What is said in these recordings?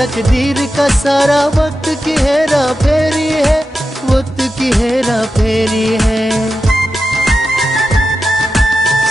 तकदीर का सारा वक्त की हेरा फेरी है, वक्त की हेरा फेरी है।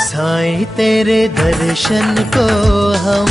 साई तेरे दर्शन को हम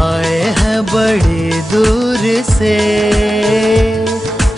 आए हैं बड़ी दूर से।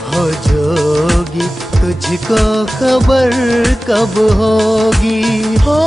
हो जोगी, तुझको खबर कब होगी? हो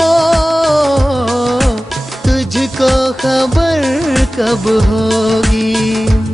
को खबर कब होगी?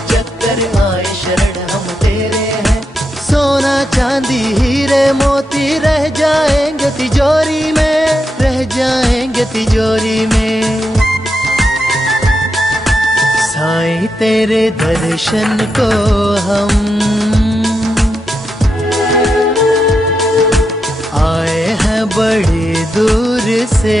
बड़े दूर से।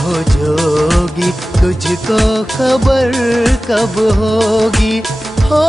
हो जोगी, तुझको खबर कब होगी? हो,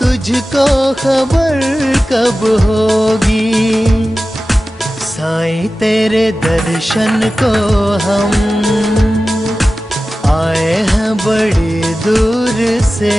तुझको खबर कब होगी? साईं तेरे दर्शन को हम आए हैं बड़े दूर से।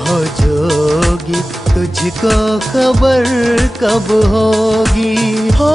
हो जोगी तुझको खबर कब होगी? हो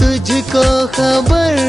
तुझको खबर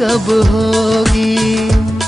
कब होगी?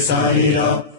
जय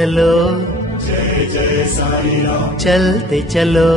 चलो। जय जय साई राम चलते चलो।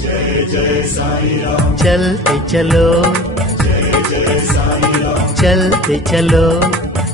जय जय साई राम चलते चलो। जय जय साई राम चलते चलो।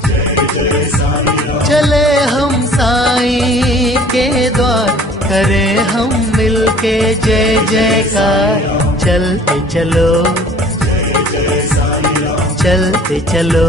जय जय साई राम चले हम साई के द्वार, करे हम मिलके जय जयकार। चलते चलो। जय जय साई राम चलते चलो।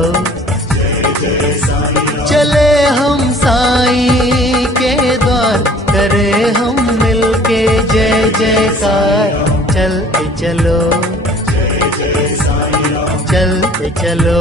जय जयकार चलते चलो। जय जय साई चलते चलो।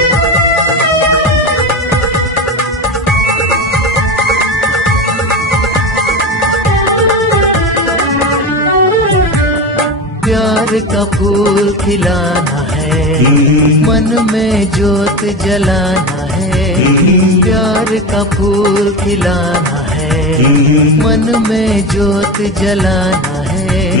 मन में जोत जलाना है।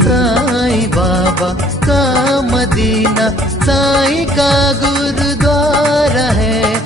साई बाबा का मदीना, साई का गुरुद्वारा है।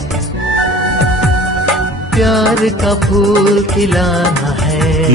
प्यार का फूल खिलाना है।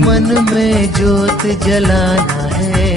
मन में जोत जलाना है।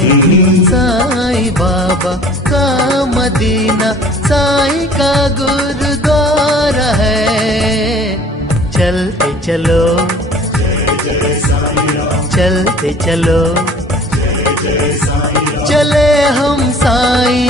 साई बाबा का मदीना, साई का गुरुद्वारा है। चलते चलो। चलते चलो। चले हम साई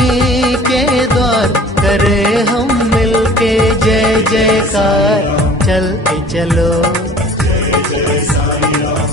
के द्वार, करे हम मिलके जय जयकार। चलते चलो।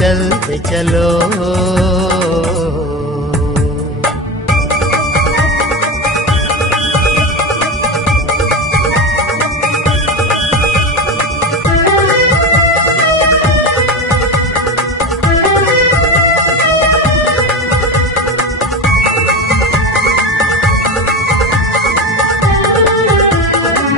चलते चलो।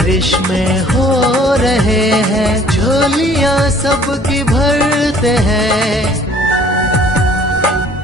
रोज करिश्मे हो रहे हैं, झोलियाँ सबकी भरते हैं।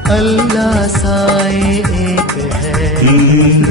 अल्लाह साए एक है,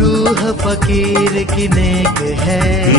रूह फकीर की नेक है।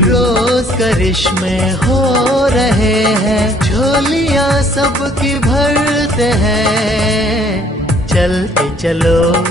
रोज करिश्मे हो रहे हैं, झोलियाँ सबकी भरते हैं। चलते चलो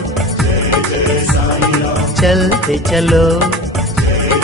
चलते चलो।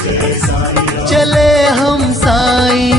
चले हम साई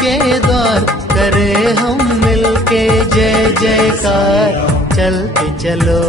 के द्वार करे हम मिलके जय जयकार। चलते चलो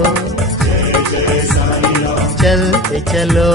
चलते चलो।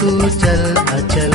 तू चल अचल।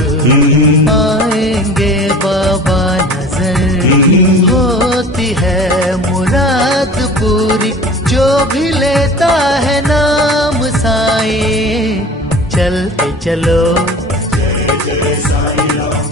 आएँगे बाबा नज़र। होती है मुराद पूरी। जो भी लेता है नाम साई। चलते चलो।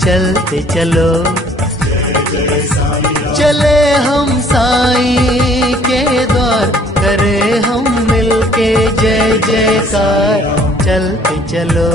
चलते चलो। चले हम साई के द्वार। करे हम जय जयकार चलते चलो।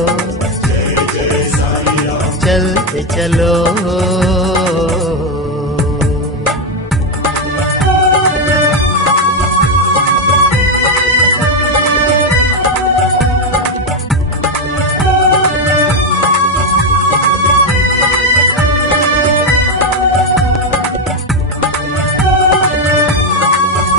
चलते चलो।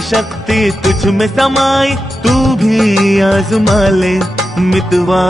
शक्ति तुझ में समाई, तू भी आजमा ले, मितवा।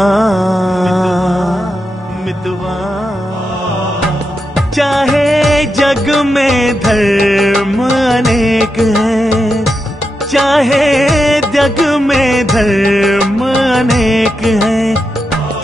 मितवा। चाहे जग में धर्म अनेक है, चाहे जग में धर्म अनेक है,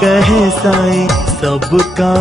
कहे साई, सबका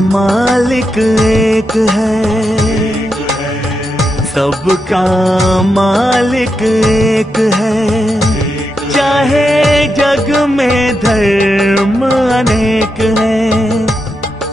मालिक एक है। सबका मालिक एक है। चाहे जग में धर्म अनेक है।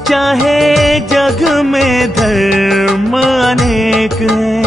चाहे जग में धर्म अनेक है।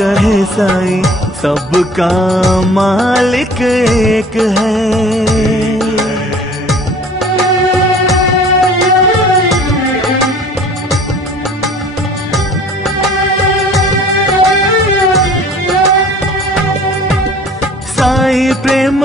कहे साई सबका मालिक एक है।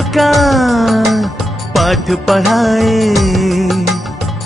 का पाठ पढ़ाए,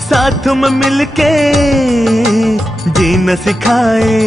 साथ में मिलके जीना सिखाए।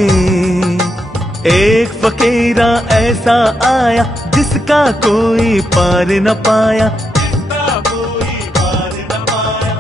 एक फकीरा ऐसा आया, जिसका कोई पार न पाया।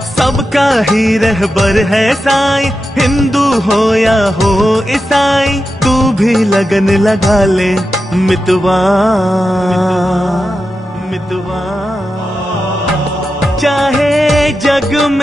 सबका ही रहबर है साई, हिंदू हो या हो ईसाई, तू भी लगन लगा ले मितवा।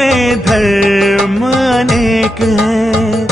में धर्म अनेक है।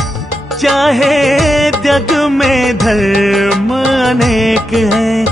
चाहे जग में धर्म अनेक है।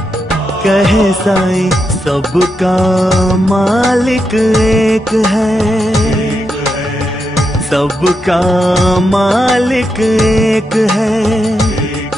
कहे साई, सबका मालिक एक है। सबका मालिक एक है।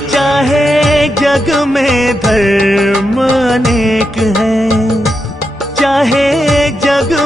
चाहे जग में धर्म अनेक है। चाहे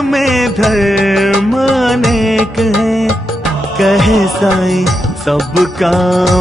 में धर्म अनेक है। कहे साई सबका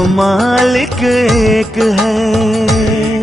मालिक एक है।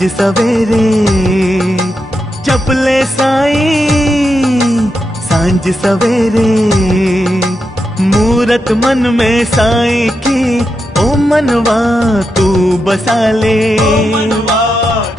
साँझ सवेरे चपले साई। साँझ सवेरे मूरत मन में साई की ओ मनवा तू बसा ले।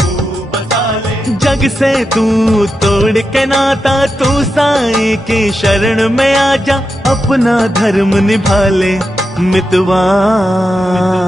तू बसा ले। जग से तू तोड़ के नाता तू साई के शरण में आ जा अपना धर्म निभा ले मितवा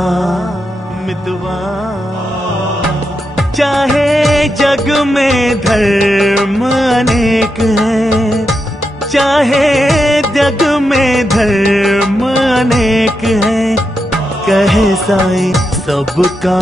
मितवा। जग में धर्म अनेक है। चाहे जग में धर्म अनेक है। कहे साई, सबका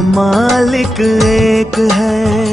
मालिक एक है।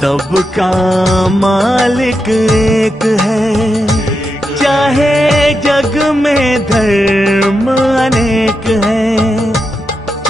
सबका मालिक एक है। चाहे जग में धर्म अनेक है।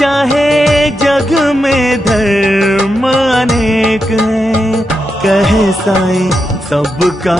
चाहे जग में धर्म अनेक है कहे साई सबका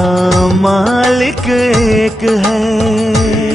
मालिक एक है।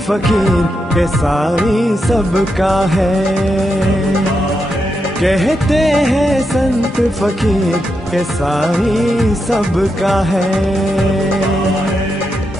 फकीर के साई सबका है। कहते हैं संत फकीर के साई सबका है।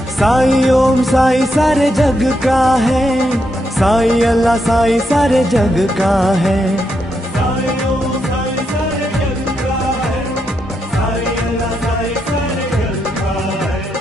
साई ओम, साई सारे जग का है। साई अल्लाह, साई सारे जग का है।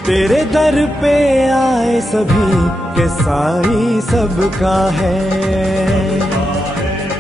तेरे दर पे आए सभी के साई सबका है।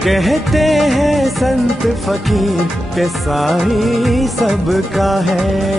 कहते हैं संत फकीर के साई सबका है।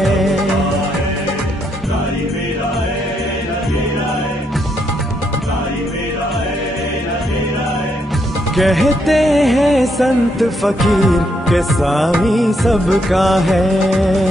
कहते हैं संत फकीर के साई सबका है।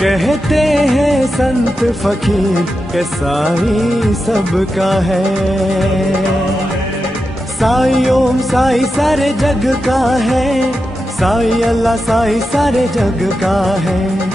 कहते हैं संत फकीर, के साई सबका है। साई ओम, साई सारे जग का है। साई अल्लाह, साई सारे जग का है।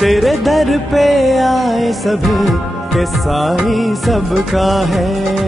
तेरे दर पे आए सभी, के साई सबका है।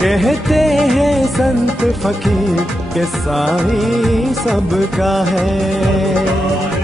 कहते संत फकीर के साई सबका है।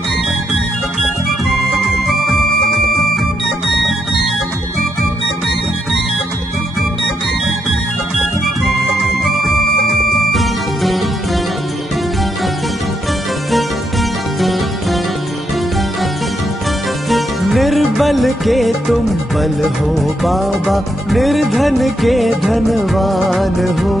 के तुम बल हो बाबा, निर्धन के धनवान हो।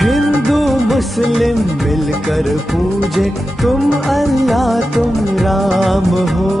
हिंदू, मुस्लिम मिलकर पूजे, तुम अल्लाह, तुम राम हो।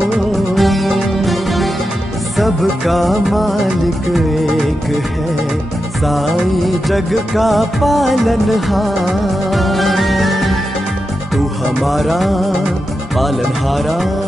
सबका मालिक एक है, साई जग का पालन पालनहार तू हमारा पालन पालनहारा।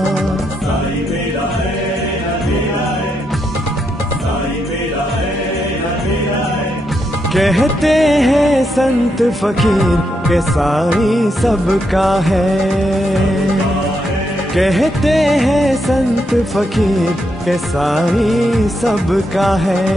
कहते हैं संत फकीर के साई सबका है। कहते हैं संत फकीर के साई सबका है।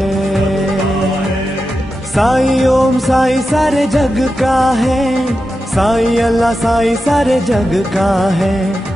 साई ओम, साई सारे जग का है। साई अल्लाह, साई सारे जग का है।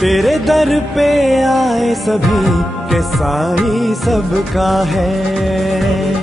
तेरे दर पे आए सभी के साई सबका है।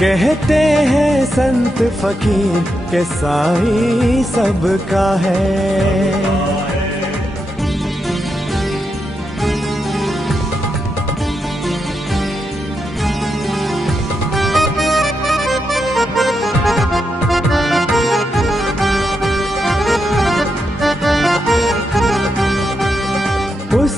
कहते हैं संत फकीर के साई सबका है।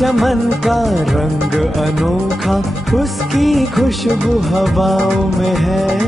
चमन का रंग अनोखा, उसकी खुशबू हवाओं में है।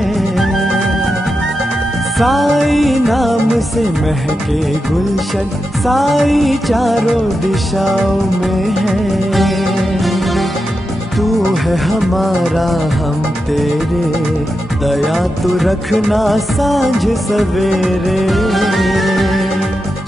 साई नाम से महके गुलशन, साई चारों दिशाओं में है। तू है हमारा, हम तेरे, दया तू रखना साँझ सवेरे।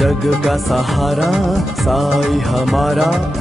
जग का सहारा, साई हमारा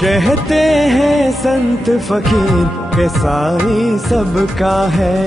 कहते हैं संत फकीर के साई सबका है।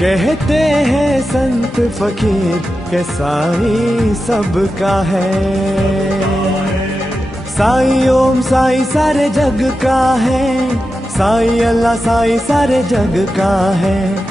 कहते हैं संत फकीर के साई सबका है। साई ओम, साई सारे जग का है। साई अल्लाह, साई सारे जग का है।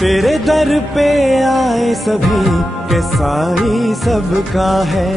तेरे दर पे आए सभी के साई सबका है।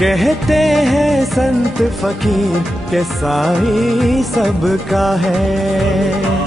कहते हैं संत फकीर के साई सबका है।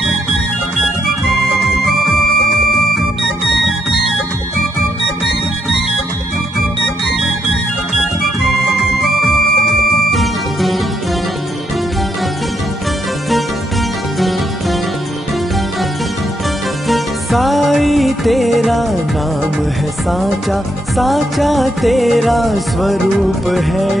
साचा साचा तेरा स्वरूप है।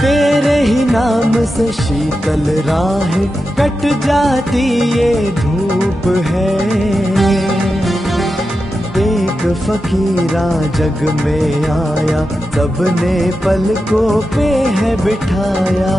तेरे ही नाम से शीतल राह कट जाती ये धूप है। एक फकीरा जग में आया, सबने पलकों पे है बिठाया।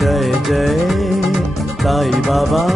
जय जय, साई बाबा।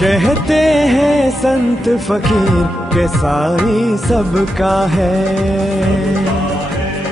कहते हैं संत फकीर के साई सबका है।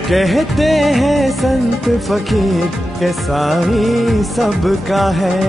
कहते हैं संत फकीर के साई सबका है।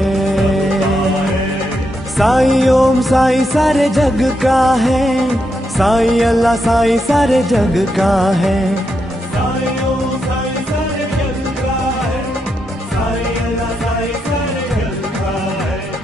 साई ओम, साई सारे जग का है। साई अल्लाह, साई सारे जग का है।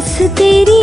पास तेरी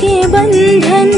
के बंधन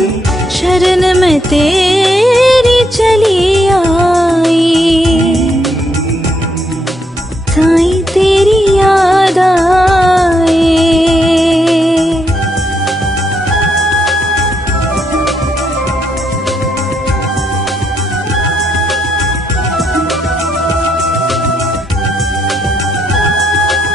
शरण में तेरे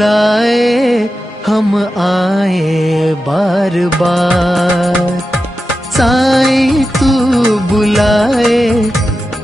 बुलाए, हम आए बार बार। साई तू बुलाए,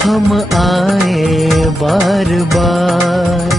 हम आए बार बार।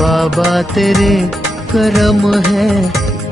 बाबा तेरे करम है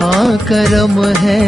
आ करम है,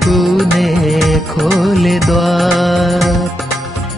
तूने खोल द्वार।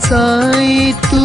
साई तू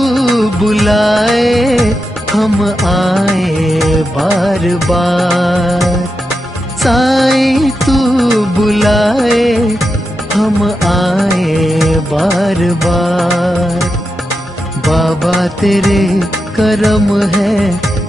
बुलाए हम आए बार बार। साई तू बुलाए, हम आए बार बार। बाबा तेरे करम है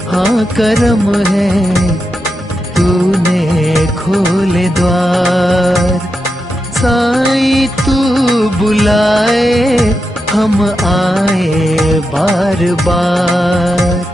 हाँ करम है, तूने खोले द्वार। साई तू बुलाए, हम आए बार बार।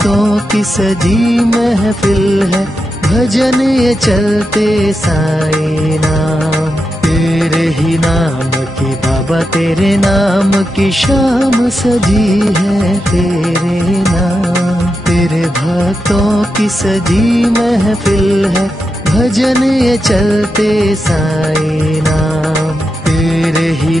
की सजी महफिल है, भजन ये चलते साए नाम तेरे ही नाम की बाबा, तेरे नाम की शाम सजी है, तेरे नाम। तेरे भक्तों की सजी महफिल है, भजन ये चलते साए नाम तेरे ही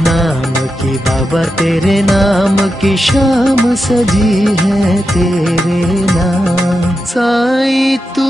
नाम की बाबा, तेरे नाम की शाम सजी है तेरे नाम। साई तू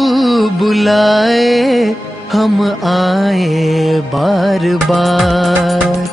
बुलाए, हम आए बार बार।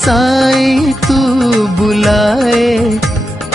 साई तू बुलाए,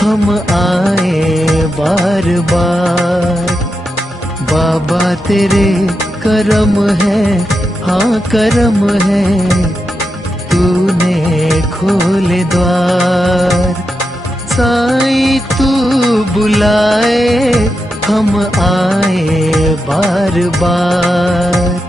हम आए बार बार। बाबा तेरे करम है हाँ करम है खोले द्वार। साई तू बुलाए हम आए बार बार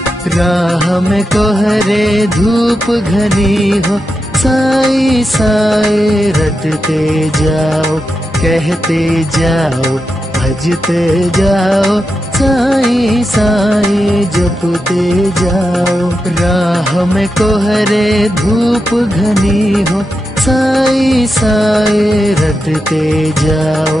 राह में कोहरे धूप घनी हो, साई साई रटते जाओ, कहते जाओ, भजते जाओ, साई साई जपते जाओ। राह में कोहरे धूप घनी हो, साई साई रटते जाओ,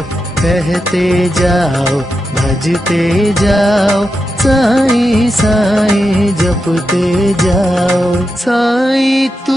कहते जाओ भजते जाओ, साई साई जपते जाओ। साई तू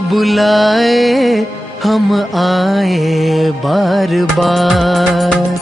बुलाए, हम आए बार बार।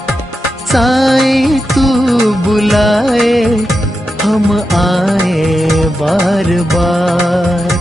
साई तू बुलाए, हम आए बार बार।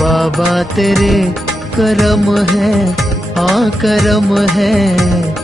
बाबा तेरे करम है हाँ करम है।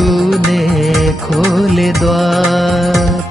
तूने खोले द्वार।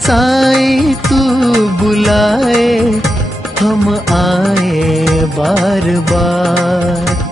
साई तू बुलाए हम आए बार बार।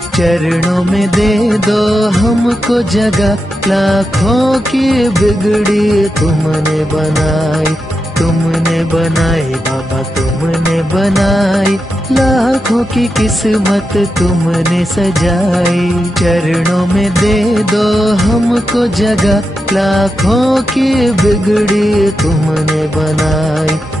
चरणों में दे दो हमको जगह। लाखों की बिगड़ी तुमने बनाई तुमने बनाई, बाबा तुमने बनाई। लाखों की किस्मत तुमने सजाई। चरणों में दे दो हमको जगह। लाखों की बिगड़ी तुमने बनाई।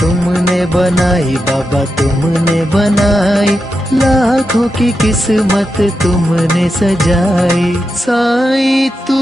तुमने बनाई, बाबा तुमने बनाई। लाखों की किस्मत तुमने सजाई। साई, तू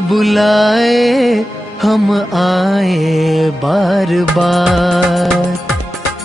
बुलाए, हम आए बार बार।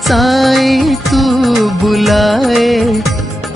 साई, तू बुलाए,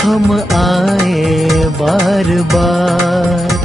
हम आए बार बार।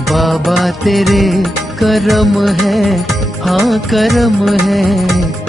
बाबा तेरे करम है हाँ करम है।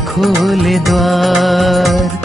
खोले द्वार।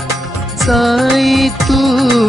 साई, तू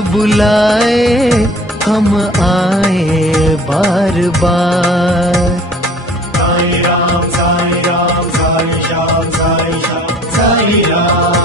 बुलाए, हम आए बार बार। साई राम साई राम, साई श्याम साई श्याम, साई राम।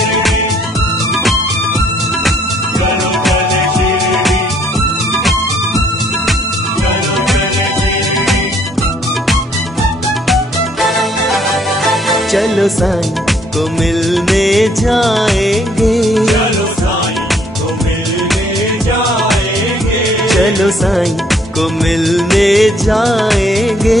साईं को मिलने जाएँगे। चलो साईं को मिलने जाएँगे। चलो साईं को मिलने जाएँगे।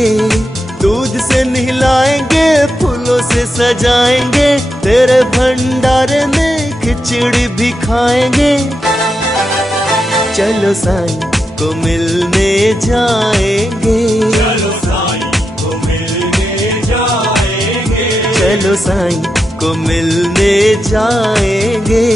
दूध से नहलाएँगे फूलों से सजाएँगे तेरे भंडारे में खिचड़ी भी खाएँगे। चलो साईं को मिलने जाएँगे। चलो साई को मिलने जाएँगे।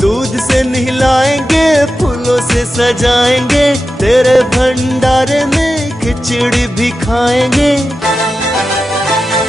दूध से नहलाएँगे, फूलों से सजाएँगे, तेरे भंडारे में खिचड़ी भी खाएँगे।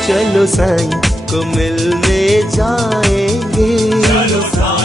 चलो साईं को मिलने जाएँगे। चलो साईं।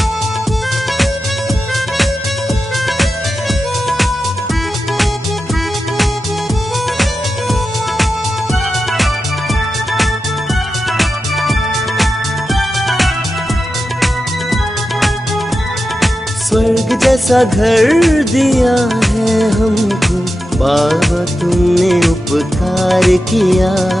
जैसा घर दिया है हमको। बाबा, तुमने उपकार किया।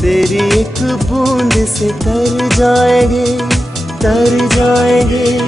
तेरी एक बूंद से तर जाएँगे तर जाएँगे।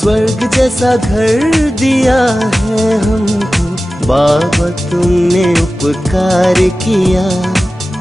स्वर्ग जैसा घर दिया है हमको। बाबा, तुमने उपकार किया।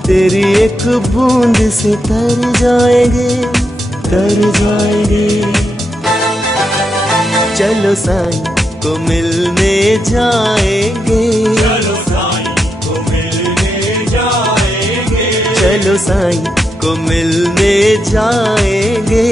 तेरी एक बूंद से तर जाएँगे तर जाएँगे। चलो साईं। को मिलने जाएँगे। चलो साईं को मिलने जाएँगे। चलो साईं को मिलने जाएँगे।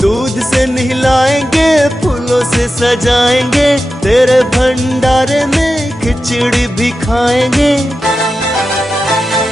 दूध से नहलाएँगे फूलों से सजाएँगे तेरे भंडारे में खिचड़ी भी खाएँगे।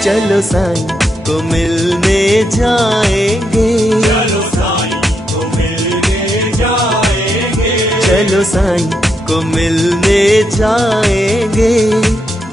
चलो साईं को मिलने जाएँगे। चलो साईं को मिलने जाएँगे। चलो साईं को मिलने जाएँगे।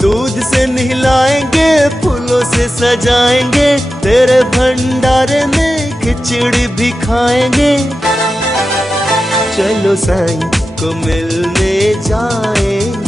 दूध से नहलाएँगे, फूलों से सजाएँगे, तेरे भंडारे में खिचड़ी भी खाएँगे। चलो साईं को मिलने जाएँगे।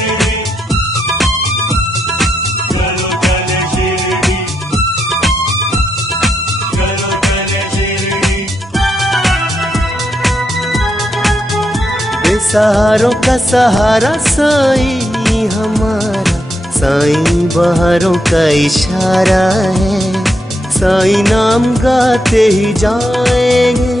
बेसहारों का सहारा साईं हमारा। साई बहारों का इशारा है। साईं नाम गाते ही जाएँगे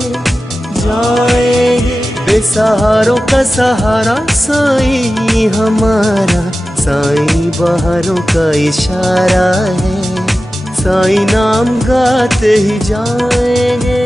जाएँगे। बेसहारों का सहारा साईं हमारा। साई बहारों का इशारा है। साईं नाम गाते ही जाएँगे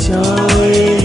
जाएँगे।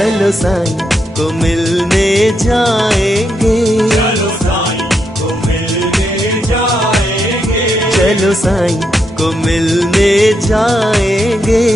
चलो साईं को मिलने जाएँगे। चलो साईं को मिलने जाएँगे। चलो साईं को मिलने जाएँगे।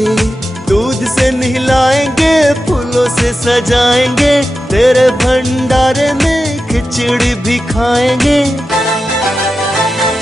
दूध से नहलाएँगे फूलों से सजाएँगे तेरे भंडारे में खिचड़ी भी खाएँगे।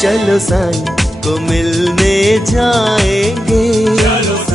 चलो साईं को मिलने जाएँगे। चलो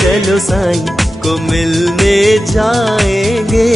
चलो साई को मिलने जाएँगे।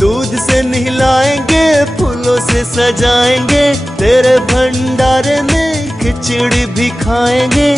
दूध से नहलाएँगे, फूलों से सजाएँगे, तेरे भंडारे में खिचड़ी भी खाएँगे।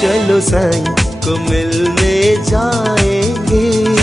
चलो साई को मिलने जाएँगे।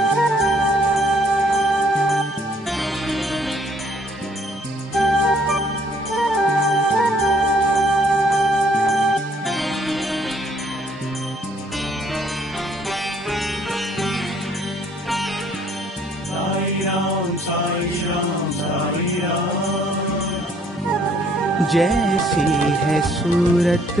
जैसी है सूरत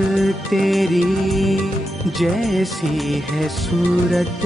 तेरी, जैसी है सूरत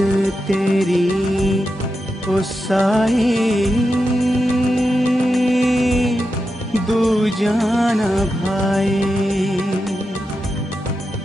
तेरी, ओ साई। दूजाना भाई,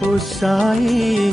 ओ साई।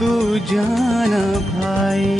दूजाना भाई,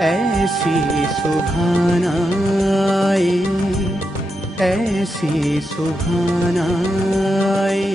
ऐसी आए ऐसी आए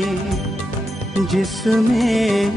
जिसमें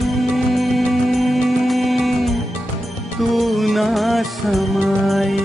तू ना समाए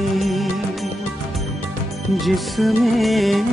जिसमें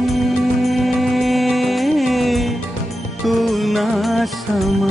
तू ना समाए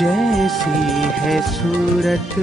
जैसी है सूरत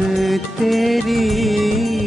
तेरी।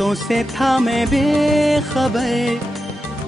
रहमतों से था मैं बेखबर,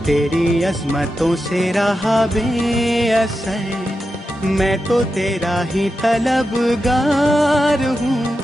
तेरी अजमतों से रहा बेअसर। मैं तो तेरा ही तलब तलबगार हूँ,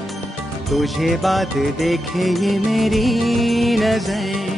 तुझे बात देखे ये मेरी नज़र।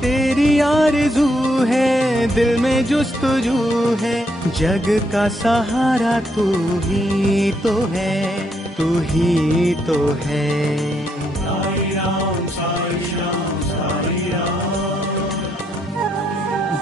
तेरी आरज़ू है, दिल में जुस्तजू है, जग का सहारा तू ही तो है, तू ही तो है।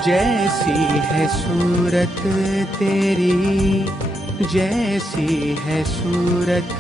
जैसी है सूरत तेरी, जैसी है सूरत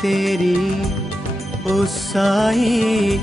तेरी ओ साई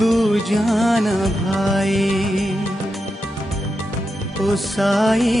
दू जान भाई ओ साई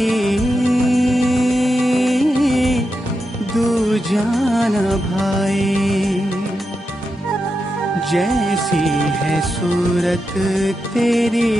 दूजान भाई। जैसी है सूरत तेरी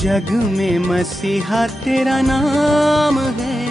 जग में मसीहा तेरा नाम है,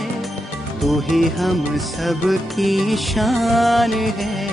तू ही हम सब की शान है।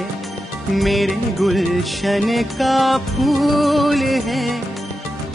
मेरे गुलशन का फूल है,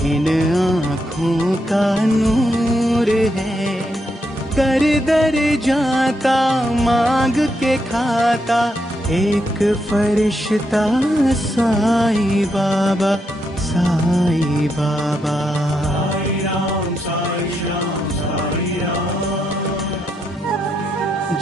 इन आँखों का नूर है। कर दर जाता, मांग के खाता, एक फरिश्ता साई बाबा साई बाबा।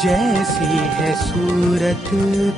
जैसी है सूरत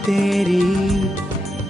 तेरी,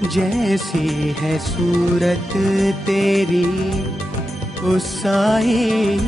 जैसी है सूरत तेरी, उस साई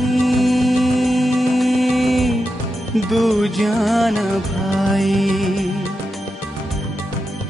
दूजान भाई,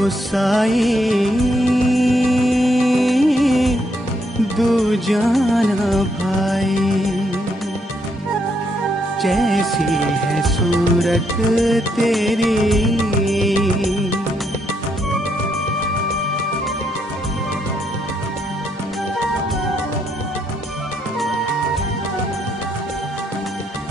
उस साई दूजान भाई। जैसी है सूरत तेरी।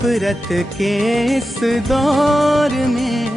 नफरत के इस दौर में,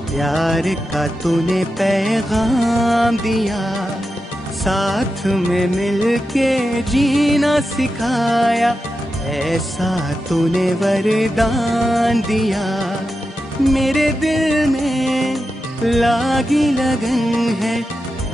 प्यार का तूने पैगाम दिया। साथ में मिलके जीना सिखाया, ऐसा तूने वरदान दिया। मेरे दिल में लागी लगन है,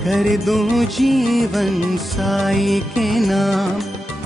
कर दूँ जीवन साई के नाम,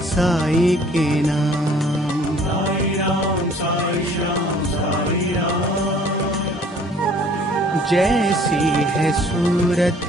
साई के नाम। जैसी है सूरत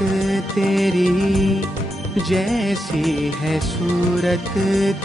तेरी, जैसी है सूरत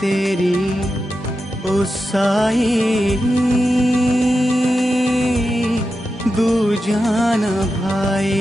तेरी ओ साई दूजान भाई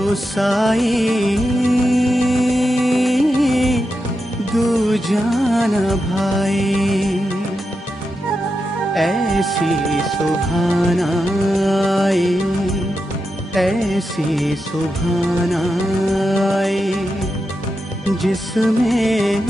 ओ साई दूजान भाई। ऐसी आई ऐसी आई जिसमें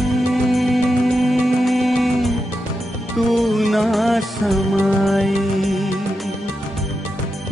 तू ना समाई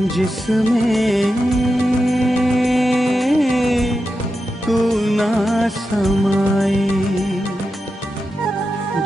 जिसमें तू ना समाई।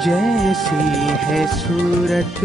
जैसी है सूरत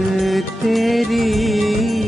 तेरी।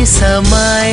साई समाए,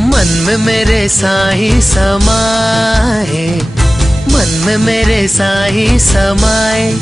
मन में मेरे साई समाए, मन में मेरे साई समाए।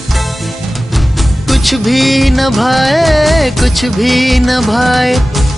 कुछ भी न भाए, कुछ भी न भाए,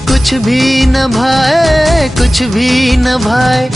कुछ भी न भाए, कुछ भी न भाए।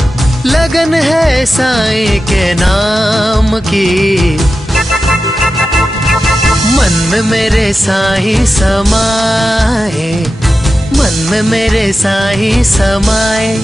लगन है साई के नाम की। मन में मेरे साई समाए मन में मेरे साई समाए।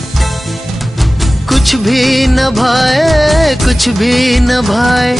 कुछ भी न भाए, कुछ भी न भाए,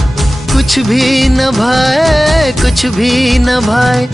कुछ भी न भाए, कुछ भी न भाए।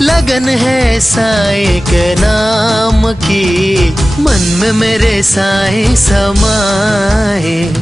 लगन है साई के नाम की, मन में मेरे साई समाए।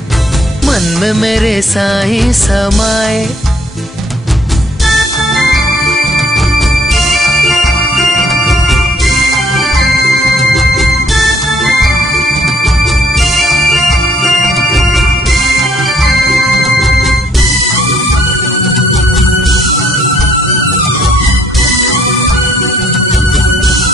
मन में मेरे साई समाए।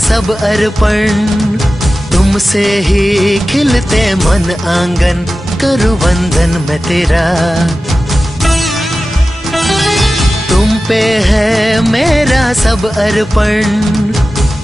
सब अर्पण। तुमसे ही खिलते मन आँगन। करो वंदन मैं तेरा। तुम पे है मेरा सब अर्पण।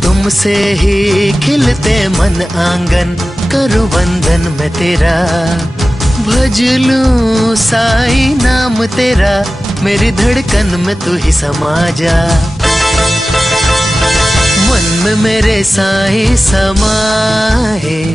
तुमसे ही खिलते मन आँगन। करो वंदन मैं तेरा। भज लूँ साई नाम तेरा। मेरी धड़कन में तू ही समा जा मन में मेरे साई समाए,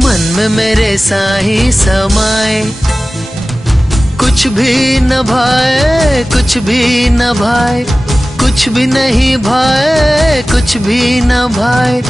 मन में मेरे साई समाए। कुछ भी न भाए, कुछ भी न भाए, कुछ भी नहीं भाए, कुछ भी न भाए।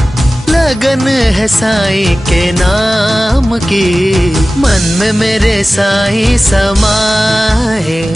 लगन है साई के नाम की, मन में मेरे साई समाए।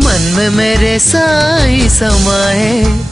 मन में मेरे साई समाए।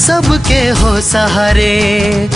सबके हो सहारे।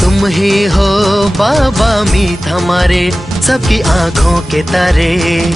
तुम ही हो बाबा मीत हमारे, सबकी आँखों के तारे।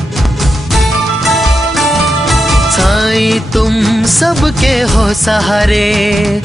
साई तुम सबके हो सहारे।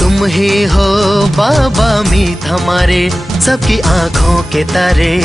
तुम ही हो बाबा मीत हमारे, सबकी आँखों के तारे।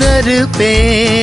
दर पे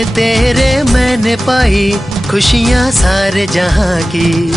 तेरे मैंने पाई खुशियाँ सारे जहाँ की।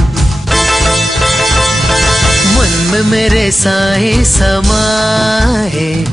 में मेरे साई समाए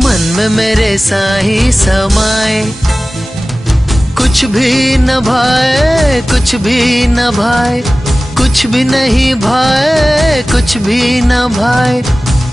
मन में मेरे साई समाए कुछ भी न भाए, कुछ भी न भाए। कुछ भी नहीं भाए, कुछ भी न भाए।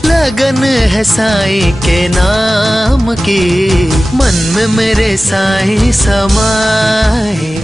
लगन है साई के नाम की। मन में मेरे साई समाए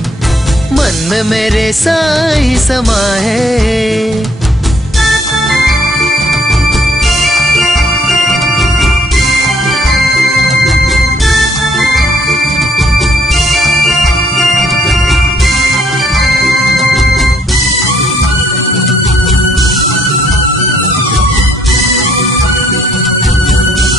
मन में मेरे साई समाए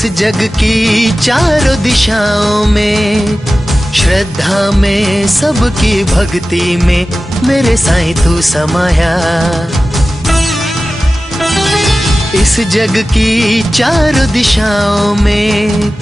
इस जग की चारों दिशाओं में, श्रद्धा में, सबकी भक्ति में मेरे साईं तू समाया। इस जग की चारों दिशाओं में,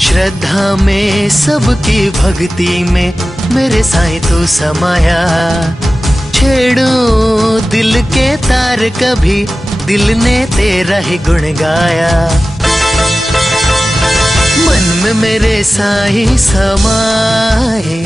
श्रद्धा में, सबकी भक्ति में मेरे साईं तू समाया। छेड़ूं दिल के तार कभी दिल ने तेरा ही गुण गाया। मन में मेरे साईं समाए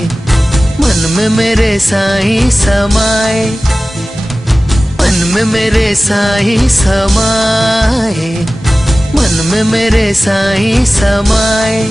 मन में मेरे साईं समाए मन में मेरे साईं समाए मन में मेरे साईं समाए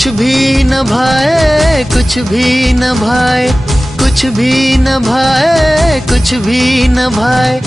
कुछ भी न भाए, कुछ भी न भाए, कुछ भी न भाए, कुछ भी न भाए।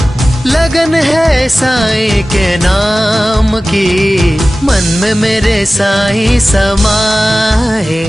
लगन है साई के नाम की। मन में मेरे साई समाए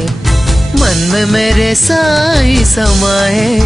मन में मेरे साई समाए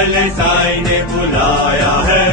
चलो साईं ने बुलाया है।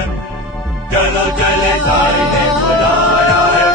चलो चले साई ने बुलाया है।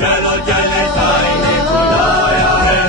चलो चले साई ने बुलाया है।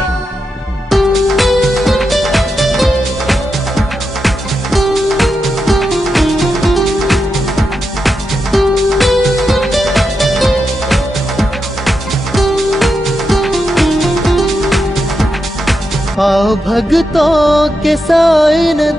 आओ भगतों के साइन ने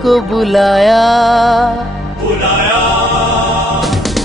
तुमको बुलाया। बुलाया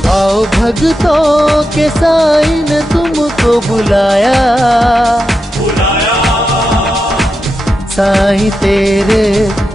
आओ भगतों के साईं ने तुमको बुलाया। बुलाया साईं तेरे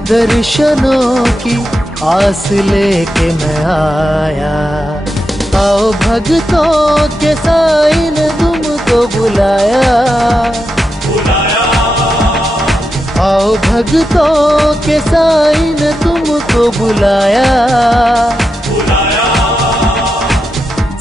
दर्शनों की आस लेके मैं आया। आओ भगतों के साईं ने तुमको बुलाया। आओ भगतों के साई ने तुमको बुलाया।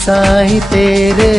साईं तेरे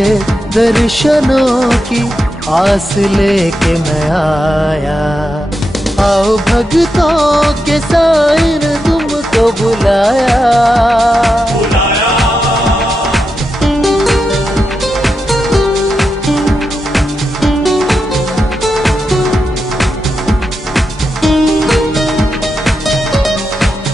दर्शनों की आस लेके मैं आया। आओ भगतों के साईं ने तुमको बुलाया बुलाया।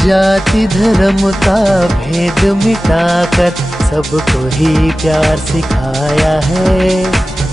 जाति धर्म का भेद मिटाकर सबको ही प्यार सिखाया है।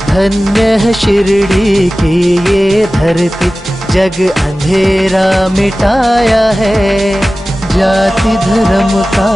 धन्य है शिरडी की ये धरती, जग अंधेरा मिटाया है। जाति धर्म का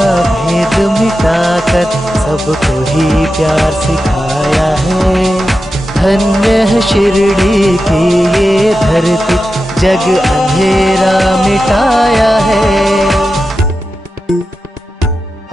भेद मिटाकर सबको ही प्यार सिखाया है। धन्य शिरडी की ये धरती। जग अंधेरा मिटाया है।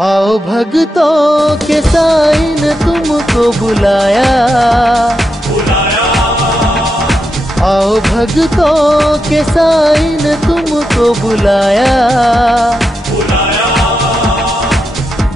आओ भगतों के साइन तुमको बुलाया। आओ भगतों के साईं ने तुमको बुलाया।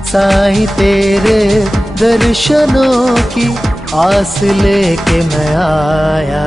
साईं तेरे दर्शनों की आस लेके मैं आया।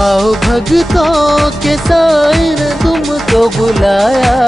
आओ भगतों के साइन तुमको बुलाया।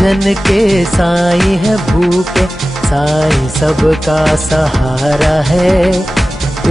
भजन के साई है भूखे, साईं सबका सहारा है।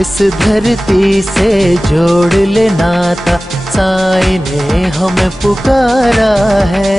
इस धरती से जोड़ ले नाता, साई ने हमें पुकारा है।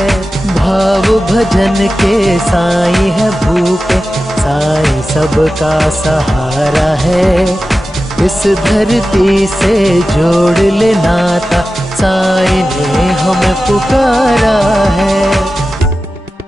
भाव भजन के साई है भूखे, साईं सबका सहारा है। इस धरती से जोड़ ले नाता, साई ने हमें पुकारा है।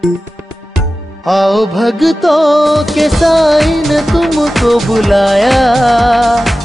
आओ भक्तों के साई ने तुमको बुलाया।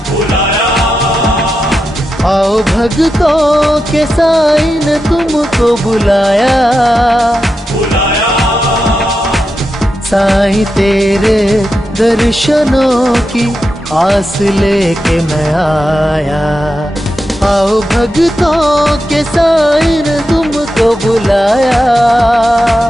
बुलाया आओ भक्तों के साई ने तुमको बुलाया। साई तेरे दर्शनों की आस लेके मैं आया। आओ भगतों के साइन तुमको बुलाया।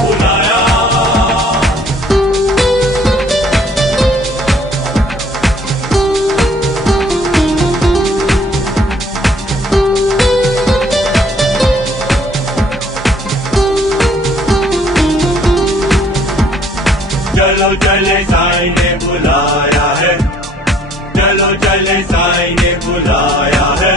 चलो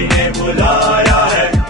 ने बुलाया है।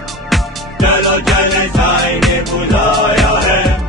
चले साई ने बुलाया है।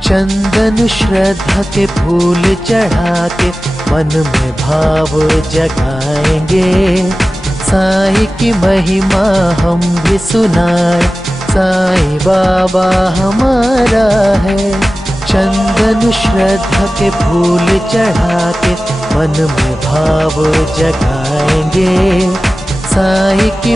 चंदन श्रद्धा के फूल चढ़ा के मन में भाव जगाएँगे। साई की महिमा हम भी सुनाए। साई बाबा हमारा है। चंदन श्रद्धा के फूल चढ़ा के मन में भाव जगाएँगे। साई की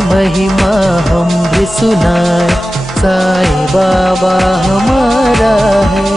महिमा हम भी सुनाए। साई बाबा हमारा है।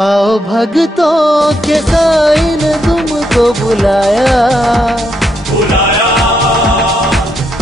आओ भक्तों के साई ने तुमको बुलाया।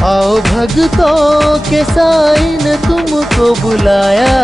आओ भक्तों के साई ने तुमको बुलाया।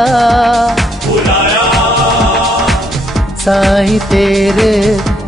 साई तेरे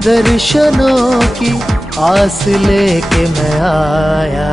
दर्शनों की आस लेके मैं आया।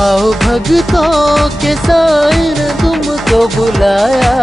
आओ भगतों के साइन तुमको बुलाया।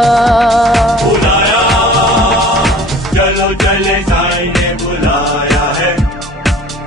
चलो चले साई ने बुलाया है।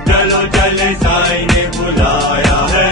चलो चले साई ने बुलाया है।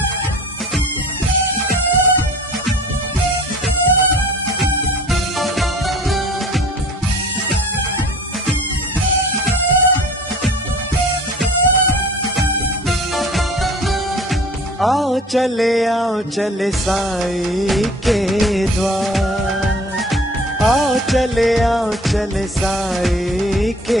चले साई के द्वार। आओ चले आओ चले साई के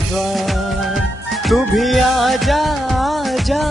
द्वार। तू भी आ जा आ जा,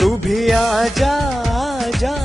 तू भी आ जा जा,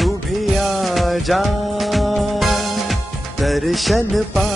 तू भी आ जा। दर्शन पा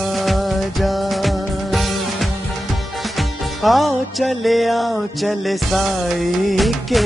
आओ चले आओ चले साई के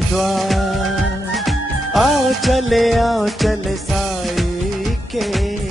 द्वार। आओ चले आओ चले साई के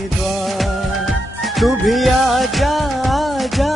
द्वार। तू भी आ जा आ जा,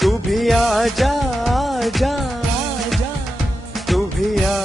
तू भी आ जा आ जा, तू भी आ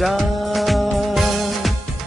जा।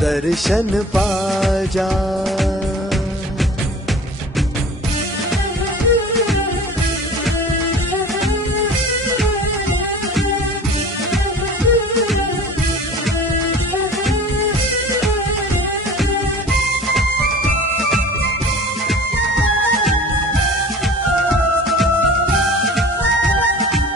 दर्शन पा जा।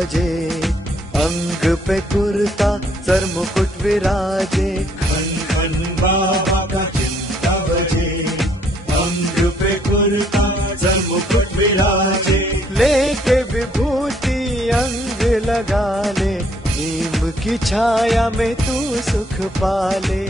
बजे अंग पे कुर्ता सर मुकुट विराजे। खन खन बाबा का चिंता बजे अंग पे कुर्ता सर मुकुट विराजे। लेके विभूति अंग लगा ले नीम की छाया में तू सुख पाले।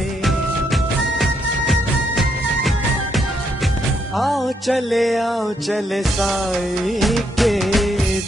आओ चले आओ चले साई के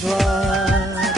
द्वार।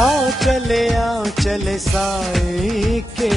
आओ चले आओ चले साई के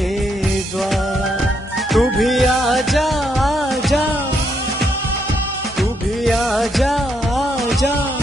द्वार। तू भी आ जा आ जा। तू भी आ जा आ जा।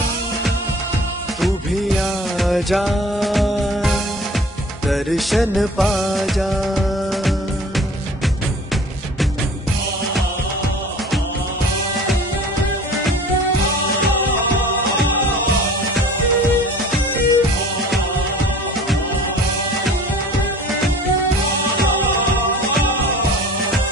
तू भी आ जा। दर्शन पा जा।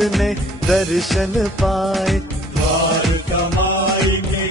के उसने दर्शन पाए। द्वार कमाई में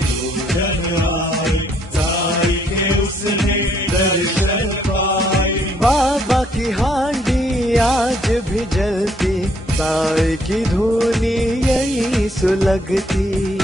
आए। साई के उसने दर्शन पाए। बाबा की हांडी आज भी जलती साई की धुनी यही सुलगती।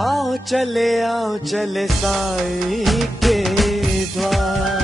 आओ चले आओ चले साई के द्वार।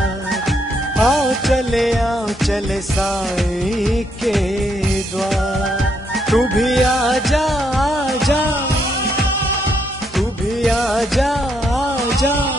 आओ चले आओ चले साई के द्वार। तू भी आ जा आ जा। तू भी आ जा आ जा।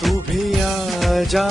तू भी आ जा।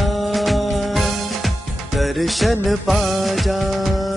दर्शन पा जा।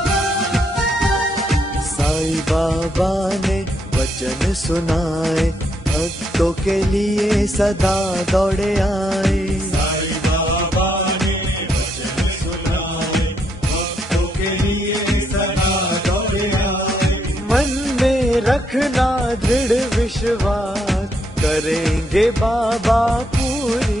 सुनाए। भक्तों के लिए सदा दौड़े आए। साई बाबा ने वचन सुनाए। भक्तों के लिए सदा दौड़े आए। मन में रखना दृढ़ विश्वास। करेंगे बाबा पूरी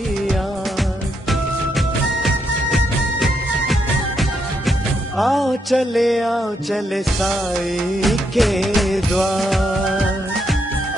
आओ चले आओ चले साई के द्वार।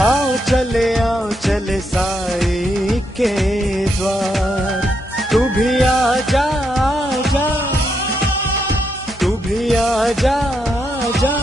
आओ चले आओ चले साई के द्वार। तू भी आ जा जा। तू भी आ जा जा।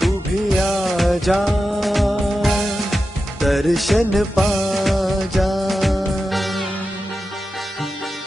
तू भी आ जा। दर्शन पा जा।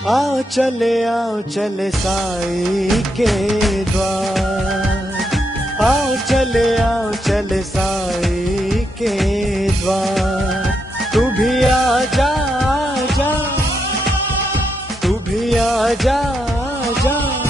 आओ चले आओ चले साई के द्वार। आओ चले आओ चले साई के द्वार। तू भी आ जा जा। तू भी आ जा जा।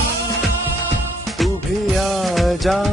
तू भी आ जा।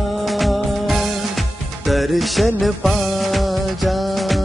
दर्शन पा जा।